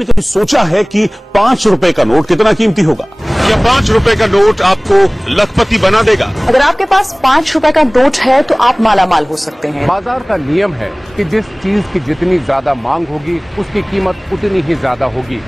आपने कभी सोचा है कि पाँच रुपए का नोट कितना कीमती होगा? क्या पाँच रुपए का नोट आपको लखपति बना देगा? अगर आपके पास पाँच रुपए का नोट है तो आप माला माल हो सकते हैं। बाज़ार का नियम है कि जिस चीज़ की जितनी ज़्यादा मांग होगी उसकी कीमत उतनी ही ज़्यादा होगी।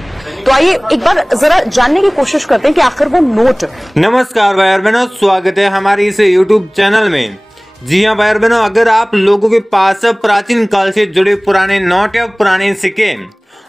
तो आइए एक बार जरा जानने की कोशिश करते हैं कि आखिर वो नोट नमस्कार भाई बहनों स्वागत है हमारे इस यूट्यूब चैनल में। जी हाँ भाई बहनों अगर आप लोगों के पास प्राचीन काल से जुड़े पुराने नोट या पुराने सिक्के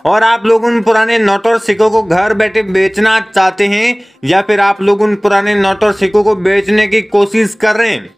और आप लोग उन पुराने नोट और सिक्कों को घर बैठे बेचना चाहते हैं, या फिर आप लोग उन पुराने नोट और सिक्कों को बेचने की कोशिश कर रहे हैं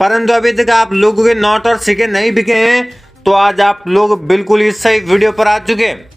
परंतु अभी तक आप लोगों के नोट और सिक्के नहीं बिके हैं तो आज आप लोग बिल्कुल इस सही वीडियो पर आ चुके हैं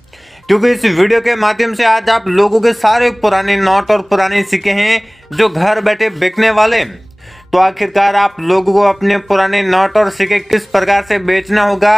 क्योंकि इस वीडियो के माध्यम से आज आप लोगों के सारे पुराने नोट और पुराने सिक्के हैं, जो घर बैठे बिकने वाले। तो आखिरकार आप लोगों को अपने पुराने नोट और सिक्के किस प्रकार से बेचना होगा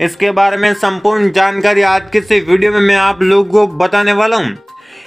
इसके बारे में संपूर्ण जानकारी आज के इस वीडियो में मैं आप लोगों को बताने वाला हूँ।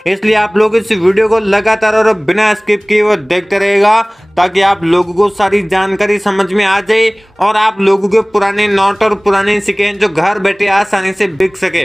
इसलिए आप लोग इस वीडियो को लगातार और बिना स्किप किए हुए देखते रहेगा ताकि आप लोगों को सारी जानकारी समझ में आ जाए और आप लोगों के पुराने नोट और पुराने सिक्के जो घर बैठे आसानी से बिक सके।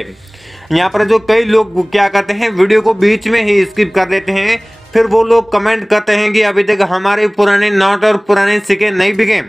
यहाँ पर जो कई लोग क्या करते हैं, वीडियो को बीच में ही स्किप कर देते हैं, फिर वो लोग कमेंट करते हैं कि अभी तक हमारे पुराने नोट और पुराने सिक्के नहीं बिके।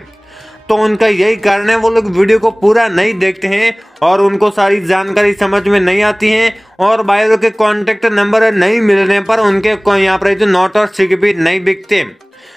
तो उनका यही कारण है, वो लोग वीडियो को पूरा नहीं देखते हैं और उनको सारी जानकारी समझ में नहीं आती है और बायर के कॉन्टेक्ट नंबर नहीं मिलने पर उनके यहाँ पर जो नोट और सिक्के भी नहीं बिकते।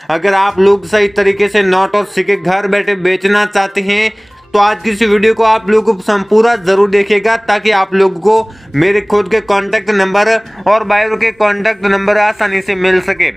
अगर आप लोग सही तरीके से नोट और सिक्के घर बैठे बेचना चाहते हैं तो आज की इस वीडियो को आप लोग संपूर्ण ज़रूर देखिएगा ताकि आप लोगों को मेरे खुद के कॉन्टैक्ट नंबर और बायर के कॉन्टैक्ट नंबर आसानी से मिल सके।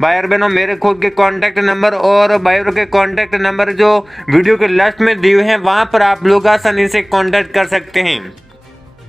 बायर बहनों, मेरे खुद के कॉन्टैक्ट नंबर और भाई के कॉन्टैक्ट नंबर जो वीडियो के लास्ट में दिए हैं, वहाँ पर आप लोग आसानी से कॉन्टैक्ट कर सकते हैं।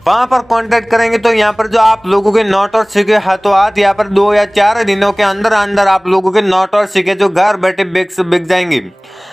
वहाँ पर कांटेक्ट करेंगे तो यहाँ पर जो आप लोगों के नोट और सिक्के हाथों यहाँ पर दो या चार दिनों के अंदर अंदर आप लोगों के नोट और सिक्के जो घर बैठे बिक बिक जाएँगे।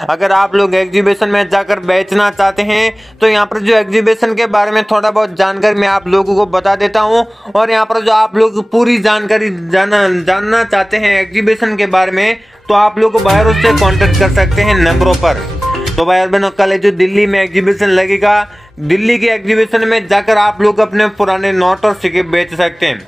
अगर आप लोग एग्जीबिशन में जाकर बेचना चाहते हैं तो यहाँ पर जो एग्जीबिशन के बारे में थोड़ा बहुत जानकारी मैं आप लोगों को बता देता हूँ, और यहाँ पर जो आप लोग पूरी जानकारी जाना, जानना चाहते हैं एग्जीबिशन के बारे में तो आप लोग बाहर से कॉन्टेक्ट कर सकते हैं नंबरों पर। तो भाई बहनों, कल जो दिल्ली में एग्जीबिशन लगेगा दिल्ली के एग्जीबिशन में जाकर आप लोग अपने पुराने नोट और सिक्के बेच सकते हैं।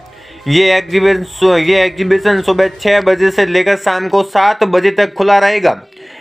ये एग्जीबिशन ये एग्जीबिशन सुबह छः बजे से लेकर शाम को सात बजे तक खुला रहेगा।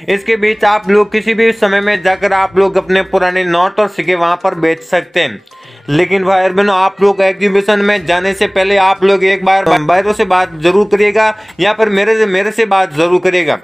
इसके बीच आप लोग किसी भी समय में जाकर आप लोग अपने पुराने नोट और सिक्के वहाँ पर बेच सकते हैं। लेकिन भाई बहनों आप लोग एग्जीबिशन में जाने से पहले आप लोग एक बार बाहरों से बात ज़रूर करिएगा, या फिर मेरे से मेरे से बात ज़रूर करिएगा,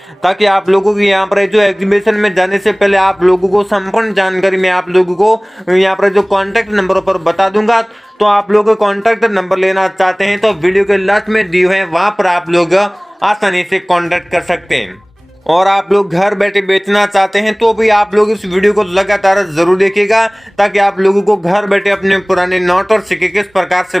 ताकि आप लोगों की यहाँ पर जो एग्जीबिशन में जाने से पहले आप लोगों को संपूर्ण जानकारी मैं आप लोगों को यहाँ पर जो कॉन्टैक्ट नंबरों पर बता दूँगा। तो आप लोग कॉन्टैक्ट नंबर लेना चाहते हैं तो वीडियो के लास्ट में दिए हैं, वहाँ पर आप लोग आसानी से कॉन्टैक्ट कर सकते हैं। और आप लोग घर बैठे बेचना चाहते हैं तो भी आप लोग इस वीडियो को लगातार ज़रूर देखिएगा, ताकि आप लोगों को घर बैठे अपने पुराने नोट और सिक्के किस प्रकार से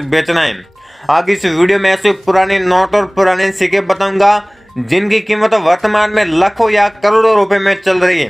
बेचना है। आगे इस वीडियो में ऐसे पुराने नोट और पुराने सिक्के बताऊँगा, जिनकी कीमत वर्तमान में लाखों या करोड़ों रुपए में चल रही है।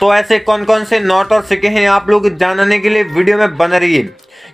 तो ऐसे कौन कौन से नोट और सिक्के हैं, आप लोग जानने के लिए वीडियो में बन रही है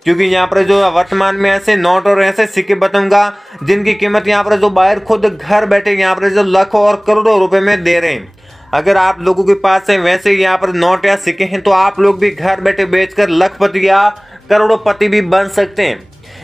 क्योंकि यहाँ पर जो वर्तमान में ऐसे नोट और ऐसे सिक्के बताऊँगा जिनकी कीमत यहाँ पर जो बाहर खुद घर बैठे यहाँ पर जो लाखों और करोड़ों रुपए में दे रहे हैं। अगर आप लोगों के पास है वैसे यहाँ पर नोट या सिक्के हैं तो आप लोग भी घर बैठे बेचकर लखपति या करोड़ोंपति भी बन सकते हैं।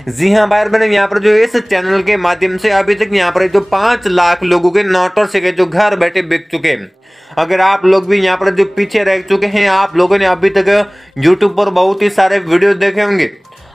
जी हाँ भाई बहन यहाँ पर जो इस चैनल के माध्यम से अभी तक यहाँ पर जो पाँच लाख लोगों के नोट और सिक्के जो घर बैठे बिक चुके हैं। अगर आप लोग भी यहाँ पर जो पीछे रह चुके हैं, आप लोगों ने अभी तक यूट्यूब पर बहुत ही सारे वीडियो देखे होंगे।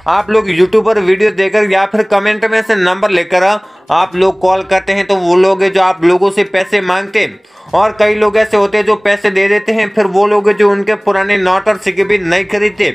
आप लोग यूट्यूब पर वीडियो देकर या फिर कमेंट में से नंबर लेकर आप लोग कॉल करते हैं तो वो लोग जो आप लोगों से पैसे मांगते हैं। और कई लोग ऐसे होते हैं जो पैसे दे देते हैं, फिर वो लोग जो उनके पुराने नोट और सिक्के भी नहीं खरीदते।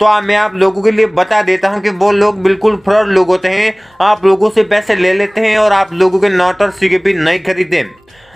तो आप मैं आप लोगों के लिए बता देता हूँ कि वो लोग बिल्कुल फ्रॉड लोग होते हैं। आप लोगों से पैसे ले लेते हैं और आप लोगों के नोट और सिक्के भी नहीं खरीदते।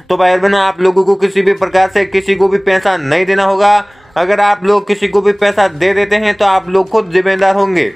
तो भाई बहनों, आप लोगों को किसी भी प्रकार से किसी को भी पैसा नहीं देना होगा। अगर आप लोग किसी को भी पैसा दे देते हैं तो आप लोग खुद जिम्मेदार होंगे।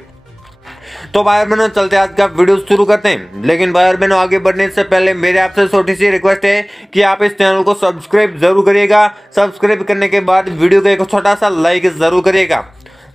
तो भाई बहनों चलते आज का वीडियो शुरू करते हैं। लेकिन भाई बहनों आगे बढ़ने से पहले मेरे आपसे छोटी सी रिक्वेस्ट है कि आप इस चैनल को सब्सक्राइब ज़रूर करिएगा। सब्सक्राइब करने के बाद वीडियो को एक छोटा सा लाइक ज़रूर करिएगा।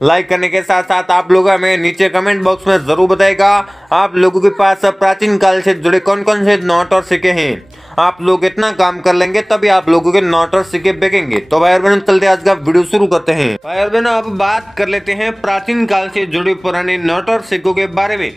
लाइक करने के साथ साथ आप लोग हमें नीचे कमेंट बॉक्स में ज़रूर बताएगा। आप लोगों के पास प्राचीन काल से जुड़े कौन कौन से नोट और सिक्के हैं? आप लोग इतना काम कर लेंगे, तभी आप लोगों के नोट और सिक्के बिकेंगे। तो भाई बहन चलते आज का वीडियो शुरू करते हैं। भाई बहन अब बात कर लेते हैं प्राचीन काल से जुड़े पुराने नोट और सिक्कों के बारे में।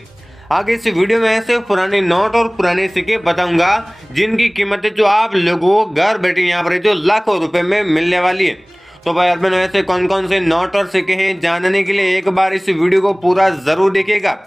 आगे इस वीडियो में ऐसे पुराने नोट और पुराने सिक्के बताऊँगा, जिनकी कीमतें जो आप लोगों को घर बैठे यहाँ पर जो लाखों रुपए में मिलने वाली है। तो भाई अरबन ऐसे कौन कौन से नोट और सिक्के हैं, जानने के लिए एक बार इस वीडियो को पूरा ज़रूर देखिएगा।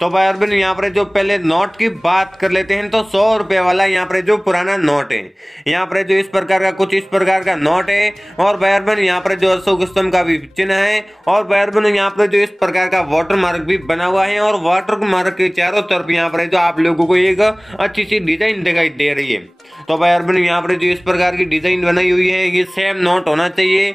तो भाई अरबिन यहाँ पर जो पहले नोट की बात कर लेते हैं तो सौ रुपए वाला यहाँ पर जो पुराना नोट है, यहाँ पर जो इस प्रकार का, कुछ इस प्रकार का नोट है, और भाई अरबिन यहाँ पर जो अशोक स्तंभ का भी चिन्ह है, और भाई अरबिन यहाँ पर जो इस प्रकार का वाटर मार्क भी बना हुआ है, और वाटर मार्क के चारों तरफ़ यहाँ पर जो आप लोगों को एक अच्छी सी डिज़ाइन दिखाई दे रही है। तो भाई अरबिन यहाँ पर जो इस प्रकार की डिज़ाइन बनाई हुई है, ये सेम नोट होना चाहिए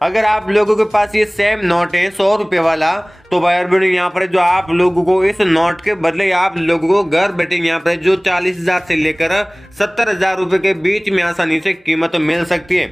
अगर आप लोगों के पास ये सेम नोट है, सौ रुपये वाला तो भाई अरबिन यहाँ पर जो आप लोगों को इस नोट के बदले आप लोगों को घर बैठे यहाँ पर जो चालीस हज़ार से लेकर सत्तर हज़ार रुपये के बीच में आसानी से कीमत मिल सकती है।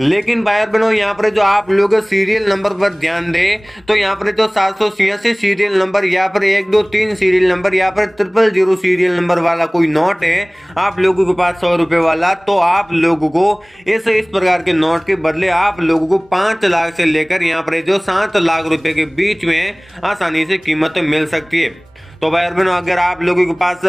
लेकिन बायर बनो, यहाँ पर जो आप लोग सीरियल नंबर पर ध्यान दे तो यहाँ पर जो सात सौ छियासी सीरियल नंबर यहाँ पर एक दो तीन सीरियल नंबर यहाँ पर ट्रिपल ज़ीरो सीरियल नंबर वाला कोई नोट है, आप लोगों के पास सौ रुपए वाला तो आप लोगों को इस इस प्रकार के नोट के बदले आप लोगों को पाँच लाख से लेकर यहाँ पर जो सात लाख रुपए के बीच में आसानी से कीमत मिल सकती है। तो भाई अरबिन अगर आप लोगों के पास,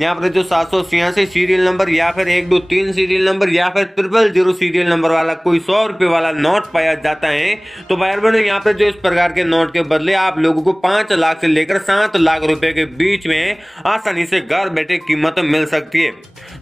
यहाँ पर जो सात सौ छियासी सीरियल नंबर या फिर एक दो तीन सीरियल नंबर या फिर ट्रिपल ज़ीरो सीरियल नंबर वाला कोई सौ रुपए वाला नोट पाया जाता है तो भाई अरबिन यहाँ पर जो इस प्रकार के नोट के बदले आप लोगों को पाँच लाख से लेकर सात लाख रुपए के बीच में आसानी से घर बैठे कीमत मिल सकती है।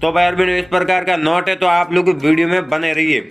तो भाई अरबिन इस प्रकार का नोट है तो आप लोग वीडियो में बने रहिए।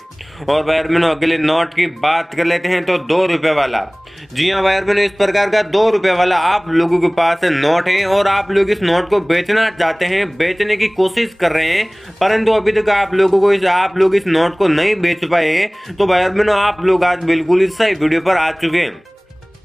और भाई अरबिन अगले नोट की बात कर लेते हैं तो दो रुपए वाला। जी हाँ भाई अरबिन इस प्रकार का दो रुपए वाला आप लोगों के पास नोट है और आप लोग इस नोट को बेचना चाहते हैं, बेचने की कोशिश कर रहे हैं, परंतु अभी तक आप लोगों को इस, आप लोग इस नोट को नहीं बेच पाए तो भाई अरबिन आप लोग आज बिल्कुल इस सही वीडियो पर आ चुके हैं।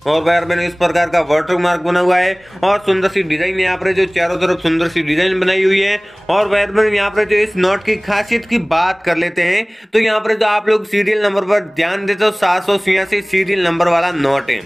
और वायर मैंने इस प्रकार का वाटर मार्क बना हुआ है और सुंदर सी डिज़ाइन यहाँ पर जो चारों तरफ़ सुंदर सी डिज़ाइन बनाई हुई है। और वायर मैन यहाँ पर जो इस नोट की खासियत की बात कर लेते हैं तो यहाँ पर जो आप लोग सीरियल नंबर पर ध्यान देते हो, सात सौ छियासी सीरियल नंबर वाला नोट है।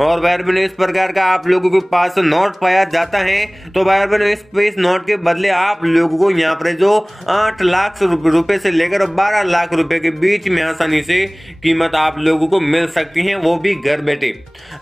और वायर बनो इस प्रकार का आप लोगों के पास नोट पाया जाता है। तो वायर बनो इस इस नोट के बदले आप लोगों को यहाँ पर जो आठ लाख रुपए से लेकर बारह लाख रुपए के बीच में आसानी से कीमत आप लोगों को मिल सकती है, वो भी घर बैठे।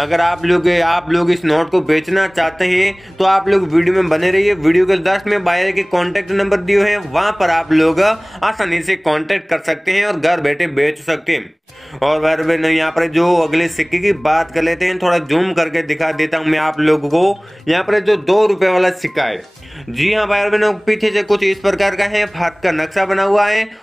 अगर आप लोग आप लोग इस नोट को बेचना चाहते हैं तो आप लोग वीडियो में बने रहिए। वीडियो के लास्ट में बायर के कॉन्टेक्ट नंबर दिए हैं, वहाँ पर आप लोग आसानी से कॉन्टेक्ट कर सकते हैं और घर बैठे बेच सकते हैं। और वह यहाँ पर जो अगले सिक्के की बात कर लेते हैं थोड़ा जूम करके दिखा देता हूँ मैं आप लोगों को। यहाँ पर जो दो रुपए वाला सिक्का है। जी हाँ भाई बहनों पीछे से कुछ इस प्रकार का है भारत का नक्शा बना हुआ है,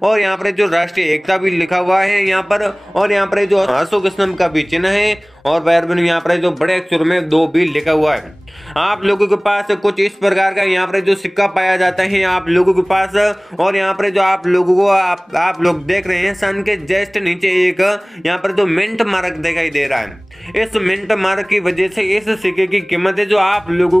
और यहाँ पर जो राष्ट्रीय एकता भी लिखा हुआ है यहाँ पर, और यहाँ पर जो अशोक स्तंभ का भी चिन्ह है और बहनों यहाँ पर जो बड़े अक्षर में दो भी लिखा हुआ है। आप लोगों के पास कुछ इस प्रकार का यहाँ पर जो सिक्का पाया जाता है आप लोगों के पास और यहाँ पर जो आप लोगों को आप, आप लोग देख रहे हैं सन के जस्ट नीचे एक यहाँ पर जो मिंट मार्क दिखाई दे रहा है। इस मिंट मार्क की वजह से इस सिक्के की कीमत है जो आप लोगों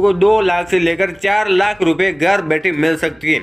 को दो लाख से लेकर चार लाख रुपए घर बैठे मिल सकती है।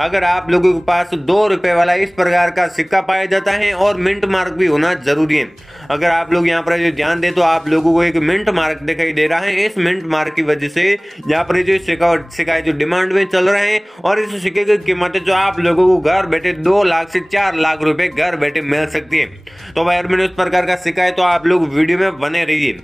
अगर आप लोगों के पास दो रुपए वाला इस प्रकार का सिक्का पाया जाता है और मिंट मार्क भी होना ज़रूरी है। अगर आप लोग यहाँ पर जो ध्यान दे तो आप लोगों को एक मिंट मार्क दिखाई दे रहा है। इस मिंट मार्क की वजह से यहाँ पर जो सिक्का सिक्का जो डिमांड में चल रहे हैं और इस सिक्के की कीमत जो आप लोगों को घर बैठे दो लाख से चार लाख रुपए घर बैठे मिल सकती है। तो वायर मैंने उस प्रकार का सिक्का है तो आप लोग वीडियो में बने रहिए।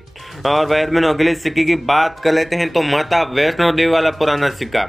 और वायर मैंने अगले सिक्के की बात कर लेते हैं तो माता वैष्णो देवी वाला पुराना सिक्का।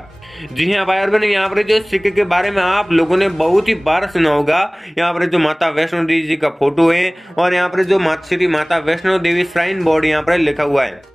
जी हाँ भाई बहन, यहाँ पर जो सिक्के के बारे में आप लोगों ने बहुत ही बार सुना होगा, यहाँ पर जो माता वैष्णो देवी जी का फ़ोटो है और यहाँ पर जो श्री माता वैष्णो देवी श्राइन बोर्ड यहाँ पर लिखा हुआ है।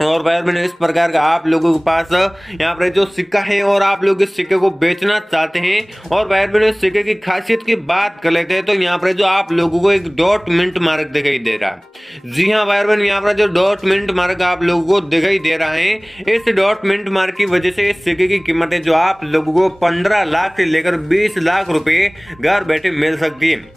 और भाई बहन इस प्रकार का आप लोगों के पास, यहाँ पर जो सिक्का है और आप लोग इस सिक्के को बेचना चाहते हैं, और भाई इस सिक्के की खासियत की बात कर लेते हैं तो यहाँ पर जो आप लोगों को एक डॉट मिंट मार्क दिखाई दे रहा है। जी हाँ भाई बहन यहाँ पर जो डॉट मिंट मार्क आप लोगों को दिखाई दे रहा है, इस डॉट मिंट मार्क की वजह से इस सिक्के की कीमत है जो आप लोगों को पंद्रह लाख से लेकर बीस लाख रुपए घर बैठे मिल सकती है।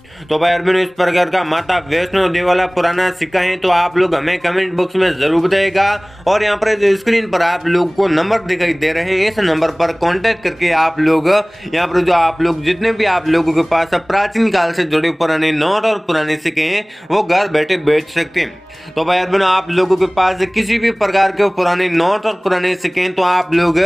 तो भाई अरबिन इस प्रकार का माता वैष्णो देवी वाला पुराना सिक्का है तो आप लोग हमें कमेंट बॉक्स में ज़रूर बताएगा और यहाँ पर स्क्रीन पर आप लोग को नंबर दिखाई दे रहे हैं। इस नंबर पर कांटेक्ट करके आप लोग, यहाँ पर जो आप लोग जितने भी आप लोगों के पास प्राचीन काल से जुड़े पुराने नोट और पुराने सिक्के हैं, वो घर बैठे बेच सकते हैं। तो भाई अरबिन आप लोगों के पास किसी भी प्रकार के पुराने नोट और पुराने सिक्के हैं तो आप लोग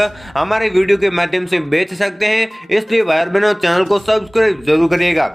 हमारे वीडियो के माध्यम से बेच सकते हैं। इसलिए भाई अरबिन चैनल को सब्सक्राइब ज़रूर करिएगा।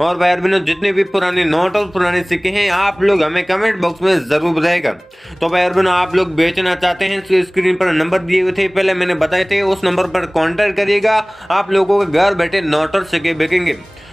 और भाई बहनों जितने भी पुराने नोट और पुराने सिक्के हैं, आप लोग हमें कमेंट बॉक्स में ज़रूर बताएगा। तो भाई बहनों आप लोग बेचना चाहते हैं तो स्क्रीन पर नंबर दिए हुए थे। पहले मैंने बताए थे, उस नंबर पर कॉन्टेक्ट करिएगा। आप लोगों के घर बैठे नोटर सिक्के बेचेंगे।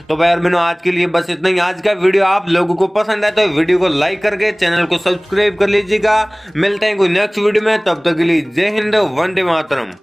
तो यार बहनों आज के लिए बस इतना ही। आज का वीडियो आप लोगों को पसंद आए तो वीडियो को लाइक करके चैनल को सब्सक्राइब कर लीजिएगा। मिलते हैं कोई नेक्स्ट वीडियो में। तब तक के लिए जय हिंद, वंदे मातरम।